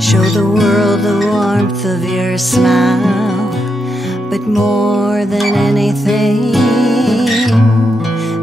show the world the warmth of your smile. But more than anything,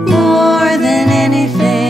more than anything,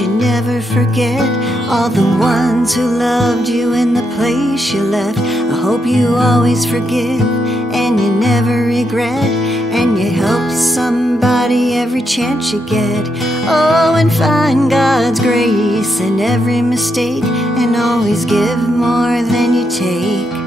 you never forget all the ones who loved you in the place you left. I hope you always forgive and you never regret, and you help somebody every chance you get. Oh, and find God's grace in every mistake, and always give more than you take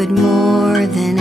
but more than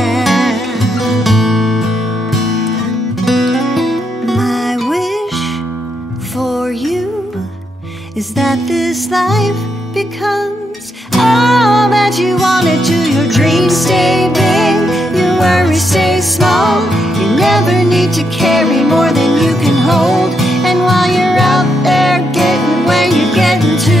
is that this life becomes all that you wanted to. Your dreams stay big, your worries stay small. You never need to carry more than you can hold. And while you're out there getting where you're getting to,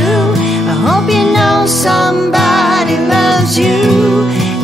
I hope you know somebody loves you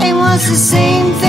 and wants the same things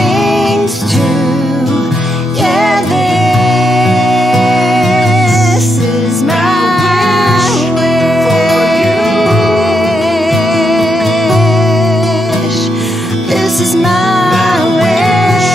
this is my wish.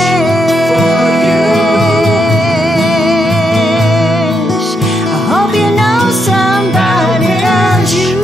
I hope you know somebody you.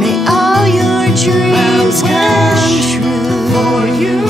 May all your dreams come true. for you.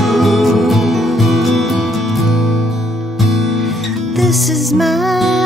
This is my